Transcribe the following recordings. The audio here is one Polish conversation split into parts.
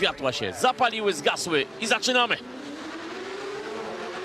światła się zapaliły, zgasły i zaczynamy.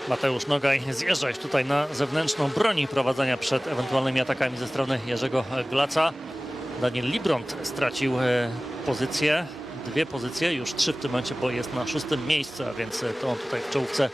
Mateusz Nogaj zjeżdża już tutaj na zewnętrzną broni prowadzenia przed ewentualnymi atakami ze strony Jerzego Glaca. Daniel Libront stracił e, pozycję, dwie pozycje, już trzy w tym momencie, bo jest na szóstym miejscu, a więc e, to on tutaj w czołówce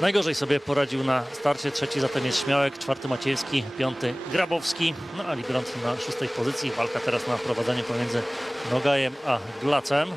najgorzej sobie poradził na starcie. Trzeci zatem jest Śmiałek, czwarty Maciejewski, piąty Grabowski, no a Libront na szóstej pozycji. Walka teraz na prowadzenie pomiędzy Nogajem a Glacem.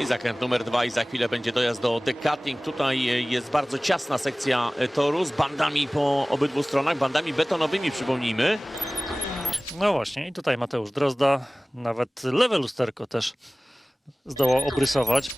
I zakręt numer dwa i za chwilę będzie dojazd do Decathlon. Tutaj e, jest bardzo ciasna sekcja e, toru z bandami po obydwu stronach, bandami betonowymi przypomnijmy. No właśnie, i tutaj Mateusz Drozda, nawet lewe lusterko też zdołał obrysować.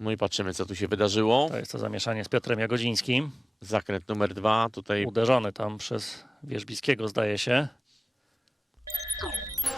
No i patrzymy co tu się wydarzyło. To jest to zamieszanie z Piotrem Jagodzińskim. Zakręt numer dwa, tutaj Uderzony tam przez Wierzbickiego, zdaje się.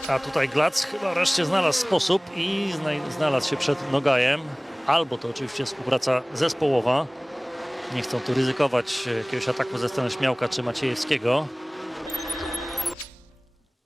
A tutaj Glac chyba wreszcie znalazł sposób i zna- znalazł się przed Nogajem. Albo to oczywiście współpraca zespołowa. Nie chcą tu ryzykować jakiegoś ataku ze strony Śmiałka czy Maciejewskiego.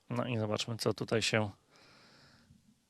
No i zobaczmy, co tutaj się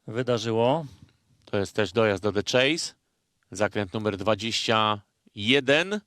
wydarzyło. to jest też dojazd do The Chase. Zakręt numer 21.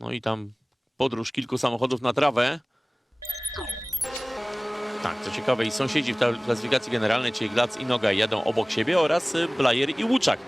No i tam podróż kilku samochodów na trawę. Tak, co ciekawe, i sąsiedzi w klasyfikacji generalnej, czyli Glac i Noga jadą obok siebie oraz y, Blajer i Łuczak.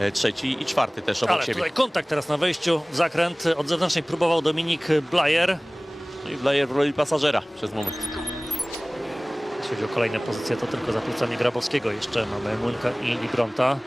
e, Trzeci i czwarty też obok Ale siebie. tutaj kontakt teraz na wejściu w zakręt. Od zewnętrznej próbował Dominik Blajer. No i Blajer w roli pasażera przez moment. Jeśli chodzi o kolejne pozycje, to tylko za plecami Grabowskiego. Jeszcze mamy Młynka i Libronta.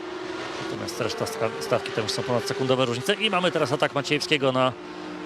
Natomiast reszta sta- stawki to już są ponad sekundowe różnice. I mamy teraz atak Maciejewskiego na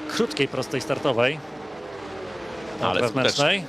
krótkiej, prostej startowej. Ale wewnętrznej.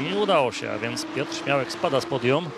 I udało się, a więc Piotr Śmiałek spada z podium.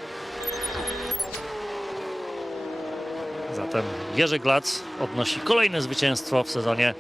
Zatem Jerzy Glac odnosi kolejne zwycięstwo w sezonie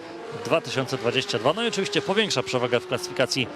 2022. No i oczywiście powiększa przewagę w klasyfikacji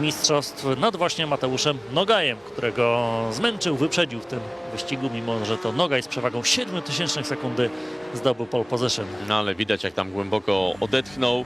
mistrzostw nad właśnie Mateuszem Nogajem, którego zmęczył, wyprzedził w tym wyścigu, mimo że to Nogaj z przewagą 0,07 sekundy zdobył pole position. No ale widać jak tam głęboko odetchnął,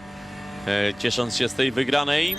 e, ciesząc się z tej wygranej.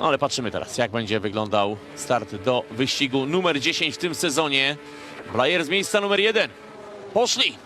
No ale patrzymy teraz, jak będzie wyglądał start do wyścigu numer 10 w tym sezonie. Blajer z miejsca numer 1. Poszli!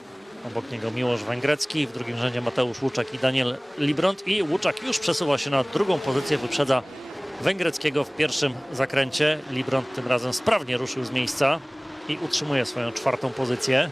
Obok niego Miłosz Węgrecki, w drugim rzędzie Mateusz Łuczak i Daniel Libront i Łuczak już przesuwa się na drugą pozycję, wyprzedza Węgreckiego w pierwszym zakręcie. Libront tym razem sprawnie ruszył z miejsca i utrzymuje swoją czwartą pozycję.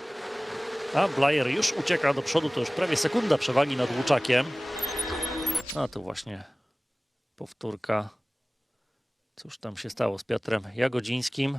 A Blajer już ucieka do przodu, to już prawie sekunda przewagi nad Łuczakiem. A tu właśnie powtórka. Cóż tam się stało z Piotrem Jagodzińskim?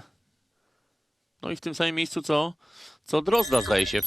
No i w tym samym miejscu co, co Drozda zdaje się.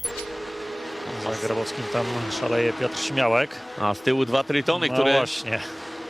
Za Grabowskim tam szaleje Piotr Śmiałek. A z tyłu dwa trytony, No które właśnie.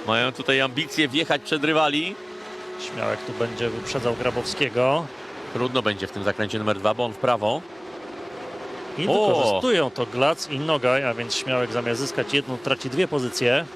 mają tutaj ambicje wjechać przed rywali. Śmiałek tu będzie wyprzedzał Grabowskiego. Trudno będzie w tym zakręcie numer 2, bo on w prawo. I wykorzystują to Glac i Nogaj, a więc Śmiałek zamiast zyskać jedną, traci dwie pozycje.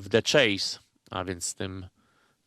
W The Chase, a więc w tym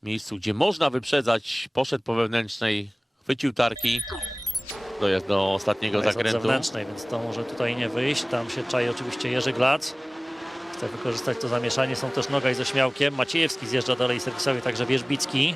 miejscu, gdzie można wyprzedzać, poszedł po wewnętrznej, chwycił tarki, dojazd do ostatniego jest zakrętu. zewnętrznej, więc to może tutaj nie wyjść. Tam się czai oczywiście Jerzy Glac. Chce wykorzystać to zamieszanie. Są też Nogaj ze Śmiałkiem. Maciejewski zjeżdża dalej serwisowi, także Wierzbicki.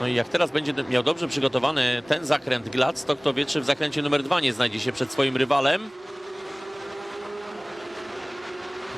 No i jak teraz będzie miał dobrze przygotowany ten zakręt Glac, to kto wie, czy w zakręcie numer dwa nie znajdzie się przed swoim rywalem.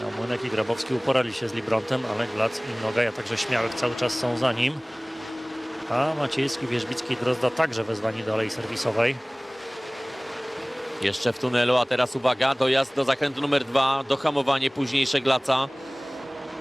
No, Młynek i Grabowski uporali się z Librontem, ale Glac i Nogaj, a także Śmiałek cały czas są za nim. A Maciejewski, Wierzbicki i Drozda także wezwani do alei serwisowej. Jeszcze w tunelu, a teraz uwaga, dojazd do zakrętu numer dwa, dohamowanie późniejsze Glaca.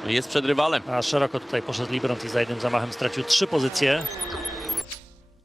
Jest przed rywalem. A szeroko tutaj poszedł Libront i za jednym zamachem stracił trzy pozycje.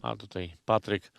A tutaj Patryk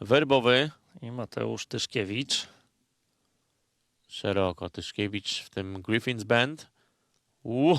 Werbowy, I Mateusz Tyszkiewicz. Szeroko Tyszkiewicz w tym Griffins Band. Uuu,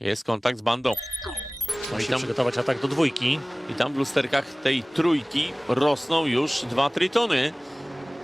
jest kontakt z bandą. No i Musi tam, przygotować atak do dwójki. I tam w lusterkach tej trójki rosną już dwa tritony,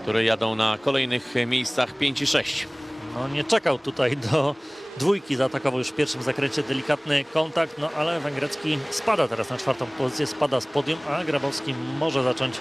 które jadą na kolejnych miejscach 5 i 6. No nie czekał tutaj do dwójki, zaatakował już w pierwszym zakręcie delikatny kontakt, no ale Węgrecki spada teraz na czwartą pozycję, spada z podium, a Grabowski może zacząć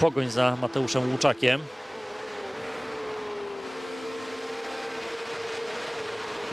pogoń za Mateuszem Łuczakiem.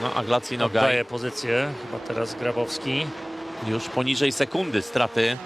No a Glac i Nogaj Oddaje pozycję, chyba teraz Grabowski. Już poniżej sekundy straty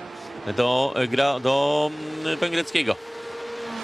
do, e, gra, do mm, Węgreckiego.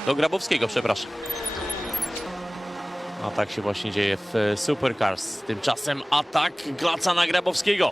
Do Grabowskiego, przepraszam. A tak się właśnie dzieje w e, Supercars. Tymczasem atak Glaca na Grabowskiego.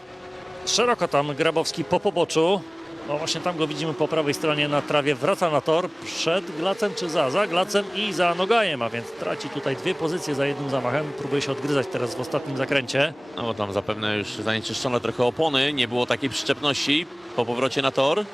Szeroko tam Grabowski po poboczu. No właśnie tam go widzimy po prawej stronie na trawie. Wraca na tor przed Glacem czy za? Za Glacem i za Nogajem, a więc traci tutaj dwie pozycje za jednym zamachem. Próbuje się odgryzać teraz w ostatnim zakręcie. No bo tam zapewne już zanieczyszczono trochę opony. Nie było takiej przyczepności po powrocie na tor.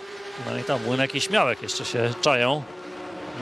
No i tam Młynek i Śmiałek jeszcze się czają.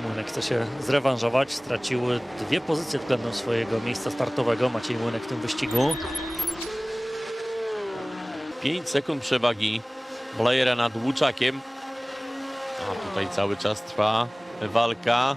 Młynek chce się zrewanżować. Stracił dwie pozycje względem swojego miejsca startowego. Maciej Młynek w tym wyścigu. 5 sekund przewagi Blajera nad Łuczakiem. A tutaj cały czas trwa walka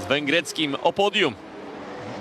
z Węgreckim o podium.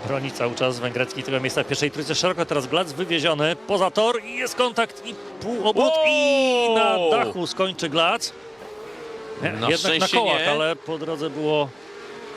Broni cały czas Węgrecki tego miejsca w pierwszej trójce. Szeroko teraz Glac wywieziony poza tor i jest kontakt i pół obrót i na Wow! dachu skończy Glac. Nie, Na Jednak na kołach, nie. ale po drodze było,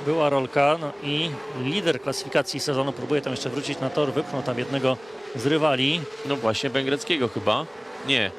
była rolka no i lider klasyfikacji sezonu próbuje tam jeszcze wrócić na tor, wypchnął tam jednego z rywali. No właśnie Węgreckiego chyba. Nie.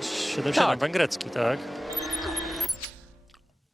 7-7 Tak. Węgrecki, tak.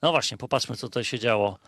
No właśnie, popatrzmy co tutaj się działo.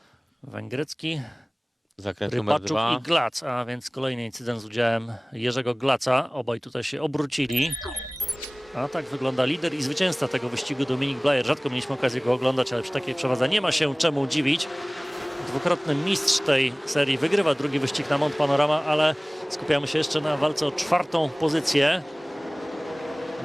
Węgrecki, Zakręt Rybaczuk i Glac, a więc kolejny incydent z udziałem Jerzego Glaca. Obaj tutaj się obrócili. A tak wygląda lider i zwycięzca tego wyścigu Dominik Blajer. Rzadko mieliśmy okazję go oglądać, ale przy takiej przewadze nie ma się czemu dziwić. Dwukrotny mistrz tej serii wygrywa drugi wyścig na Mont Panorama, ale skupiamy się jeszcze na walce o czwartą pozycję.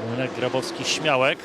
Młynek Grabowski Śmiałek.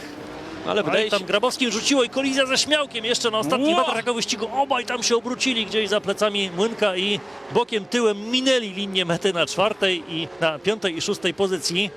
Ale Ale wydaje się... tam Grabowski rzuciło i kolizja ze Śmiałkiem jeszcze na ostatnich Ło! metrach wyścigu. Obaj tam się obrócili gdzieś za plecami Młynka i bokiem tyłem minęli linię mety na czwartej i na piątej i szóstej pozycji.